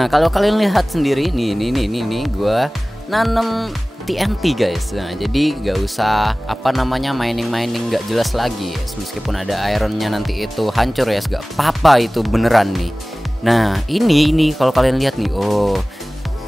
Nah, kalau kalian lihat sendiri nih, nih, nih, nih, nih, gua nanem TNT guys. Nah, jadi gak usah apa namanya mining-mining gak jelas lagi ya. Meskipun ada ironnya nanti itu hancur ya, gak apa-apa itu beneran nih. Nah, ini ini kalau kalian lihat nih, oh,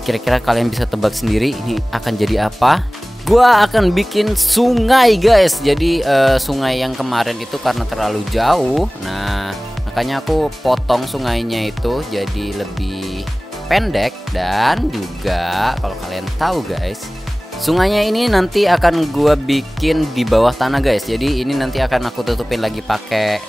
kira-kira kalian bisa tebak sendiri ini akan jadi apa? Gua akan bikin sungai guys. Jadi uh, sungai yang kemarin itu karena terlalu jauh. Nah, makanya aku potong sungainya itu jadi lebih pendek dan juga kalau kalian tahu guys sungainya ini nanti akan gua bikin di bawah tanah guys. Jadi ini nanti akan aku tutupin lagi pakai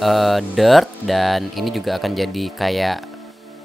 uh, dirt dan ini juga akan jadi kayak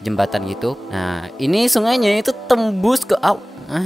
jembatan gitu. Nah ini sungainya itu tembus ke ah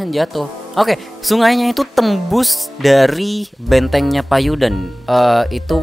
jatuh Oke, sungainya itu tembus dari bentengnya Payudan. Uh, itu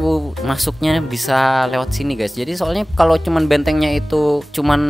masuknya bisa lewat sini, guys. Jadi soalnya kalau cuman bentengnya itu cuman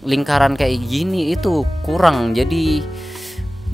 lingkaran kayak gini itu kurang. Jadi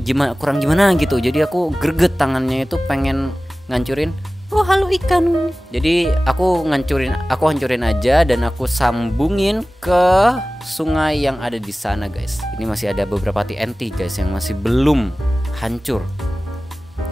gimana kurang gimana gitu. Jadi aku greget tangannya itu pengen ngancurin Oh halo ikan Jadi aku ngancurin Aku hancurin aja Dan aku sambungin ke Sungai yang ada di sana guys Ini masih ada beberapa TNT guys Yang masih belum hancur.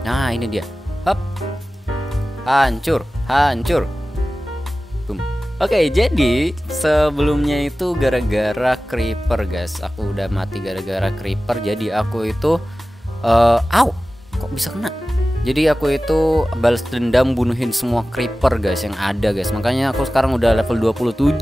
Nah ini dia. Hop. hancur hancur. Boom. oke jadi sebelumnya itu gara-gara creeper guys. Aku udah mati gara-gara creeper jadi aku itu uh, kok bisa kena jadi aku itu balas dendam bunuhin semua creeper guys yang ada guys. Makanya aku sekarang udah level 27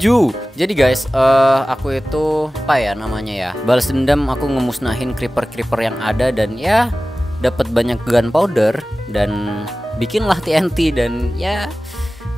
jadi guys uh, aku itu apa ya namanya ya balas dendam aku ngemusnahin creeper-creeper yang ada dan ya dapat banyak gunpowder dan bikinlah TNT dan ya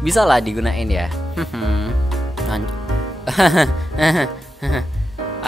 bisa lah digunain ya.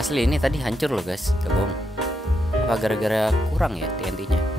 Asli ini tadi hancur loh guys. Gak apa gara-gara kurang ya TNT-nya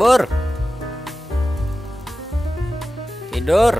kabur. Tidur.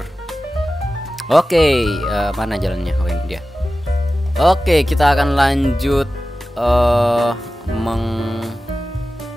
Oke uh, mana jalannya? Oh ini dia. Oke kita akan lanjut uh, meng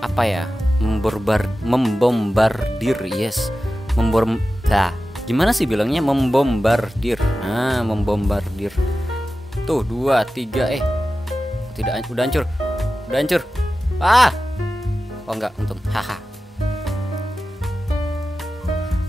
apa ya? Memborbar membombardir yes. Membom nah, gimana sih bilangnya? Membombardir. Nah membombardir. Tuh dua tiga eh tidak udah hancur. Udah hancur. Ah! Oh enggak untung. Haha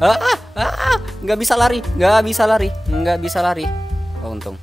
ah, ah, ah, nggak bisa lari nggak bisa lari nggak bisa lari. Oh untung.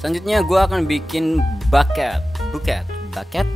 Selanjutnya gue akan bikin bucket. Bucket. Bucket?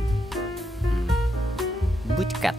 Hmm, bucket.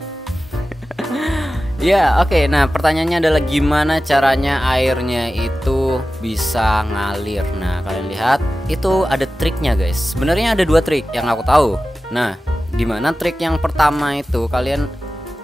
Ya oke. Okay. nah pertanyaannya adalah gimana caranya airnya itu bisa ngalir? Nah kalian lihat itu ada triknya guys. Sebenarnya ada dua trik yang aku tahu. Nah di mana trik yang pertama itu kalian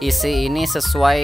isi ini sesuai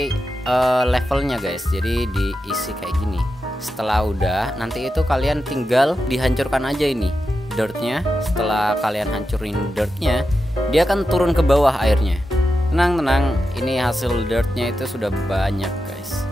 uh, levelnya guys. Jadi diisi kayak gini. Setelah udah nanti itu kalian tinggal dihancurkan aja ini dirtnya. Setelah kalian hancurin dirtnya Dia akan turun ke bawah airnya. Tenang tenang. Ini hasil dirtnya itu sudah banyak guys.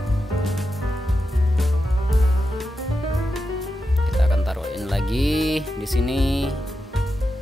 Kita akan taruhin lagi di sini.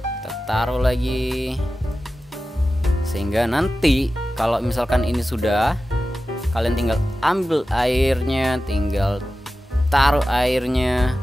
Kita taruh lagi. Sehingga nanti kalau misalkan ini sudah kalian tinggal ambil airnya tinggal taruh airnya.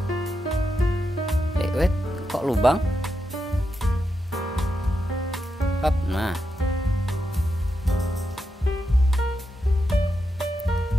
Eh wait kok lubang? Hop, nah.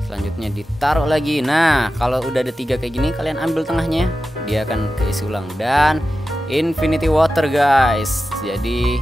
Selanjutnya ditaruh lagi. Nah kalau udah ada tiga kayak gini kalian ambil tengahnya. Dia akan keisi ulang. Dan infinity water guys. Jadi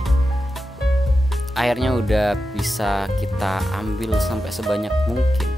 airnya udah bisa kita ambil sampai sebanyak mungkin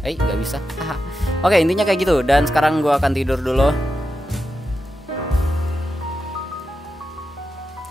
eh nggak bisa oke intinya kayak gitu dan sekarang gua akan tidur dulu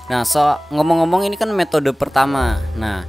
Nah, so ngomong-ngomong ini kan metode pertama. Nah,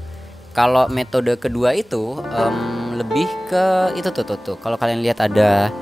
kalau metode kedua itu em, lebih ke itu tuh tuh tuh. Kalau kalian lihat ada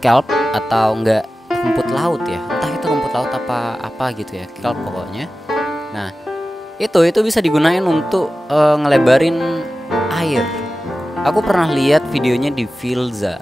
kelp atau enggak rumput laut ya, entah itu rumput laut apa apa gitu ya, kelp pokoknya. Nah itu itu bisa digunakan untuk eh, ngelebarin air. Aku pernah lihat videonya di Filza.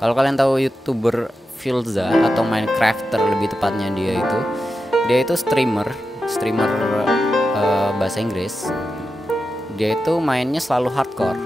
Kalau kalian tahu youtuber Filza atau Minecrafter lebih tepatnya dia itu, dia itu streamer, streamer eh, bahasa Inggris. Dia itu mainnya selalu hardcore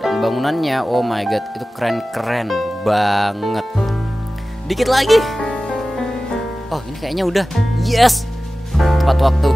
dan bangunannya, oh my god, itu keren-keren banget. Dikit lagi. Oh ini kayaknya udah, yes, tepat waktu.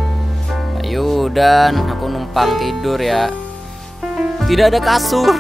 Ayo dan aku numpang tidur ya. Tidak ada kasur.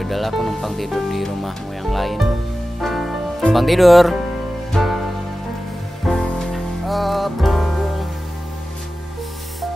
Udahlah aku numpang tidur di rumahmu yang lain. Numpang tidur.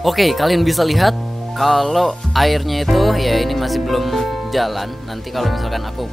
Oke, kalian bisa lihat kalau airnya itu ya ini masih belum jalan. Nanti kalau misalkan aku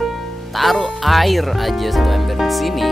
taruh air aja satu ember di sini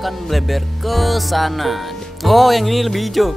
akan melebar ke sana. Oh, yang ini lebih hijau.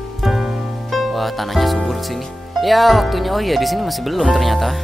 Wah, tanahnya subur di sini. Ya, waktunya. Oh iya, di sini masih belum ternyata.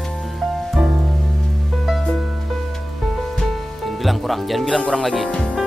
Jangan bilang kurang, jangan bilang kurang lagi.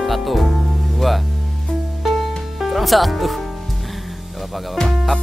Satu, dua, kurang satu. Gak apa-apa, gak apa-apa. Hap.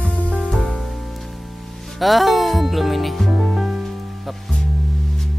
Ah, belum ini. Hap.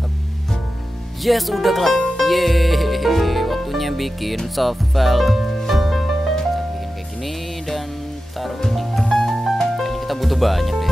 Hap. Yes, udah gelap. Yeay, waktunya bikin sovel. Kita Butuh banyak deh.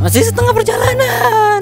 Masih setengah perjalanan.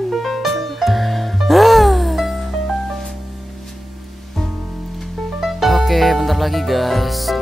Ah. Oke, bentar lagi guys.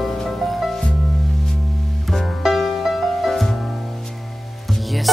Yes.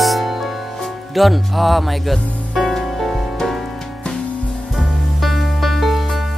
Done. Oh my god.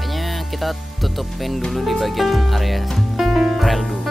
Kayaknya kita tutupin dulu di bagian area rel dulu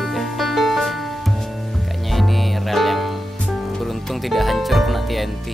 tidak hancur kena TNT.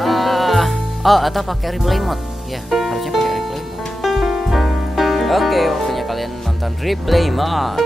Ah, oh atau pakai replay mode? Ya, harusnya pakai replay mode. Oke, waktunya kalian nonton replay mode.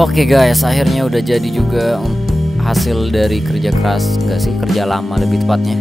Oke guys, akhirnya udah jadi juga hasil dari kerja keras, enggak sih, kerja lama lebih tepatnya.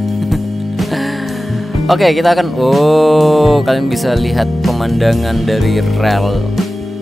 Oke, kita akan oh, kalian bisa lihat pemandangan dari rel.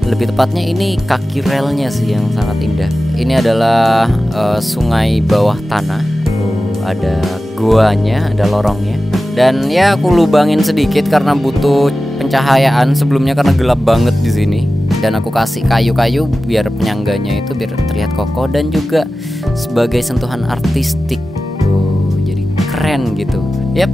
Lebih tepatnya ini kaki relnya sih yang sangat indah. Ini adalah eh, sungai bawah tanah. Oh, ada guanya, ada lorongnya. Dan ya aku lubangin sedikit karena butuh pencahayaan sebelumnya karena gelap banget di sini dan aku kasih kayu-kayu biar penyangganya itu biar terlihat kokoh dan juga sebagai sentuhan artistik. Oh, jadi keren gitu. Yap,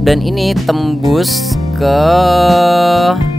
dan ini tembus ke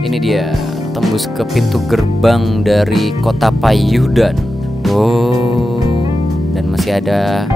ini dia, tembus ke pintu gerbang dari kota Payudan. Oh, dan masih ada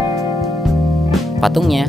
patungnya.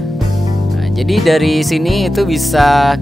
Nah, jadi dari sini itu bisa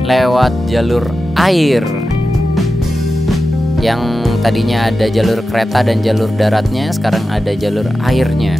lewat jalur air yang tadinya ada jalur kereta dan jalur daratnya sekarang ada jalur airnya.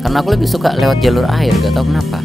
Karena aku lebih suka lewat jalur air gak tahu kenapa.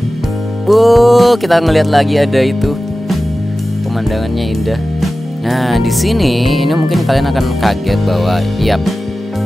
Wow kita ngelihat lagi ada itu. Pemandangannya indah. Nah di sini ini mungkin kalian akan kaget bahwa yap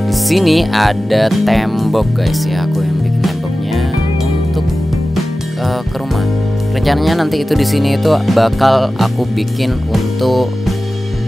di sini ada tembok guys ya. Aku yang bikin temboknya untuk eh, ke rumah. Rencananya nanti itu di sini itu bakal aku bikin untuk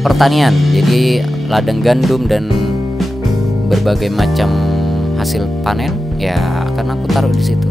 pertanian. Jadi ladang gandum dan berbagai macam hasil panen ya akan aku taruh di situ.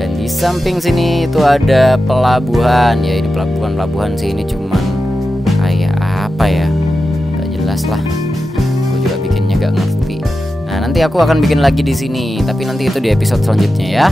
Dan di samping sini itu ada pelabuhan ya ini pelabuhan pelabuhan sih ini cuman kayak apa ya? Gak jelas lah. Aku juga bikinnya gak ngerti. Nah nanti aku akan bikin lagi di sini tapi nanti itu di episode selanjutnya ya.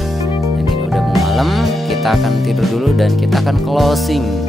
Ini udah malam kita akan tidur dulu dan kita akan closing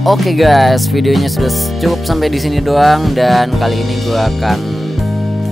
Oke guys, videonya sudah cukup sampai di sini doang dan kali ini gue akan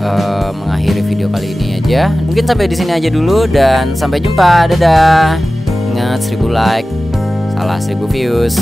uh, mengakhiri video kali ini aja. Mungkin sampai di sini aja dulu dan sampai jumpa. Dadah. Ingat 1000 like, salah 1000 views.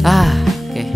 Ah, oke. Okay.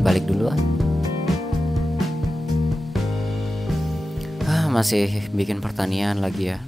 Balik dulu ah. Masih bikin pertanian lagi ya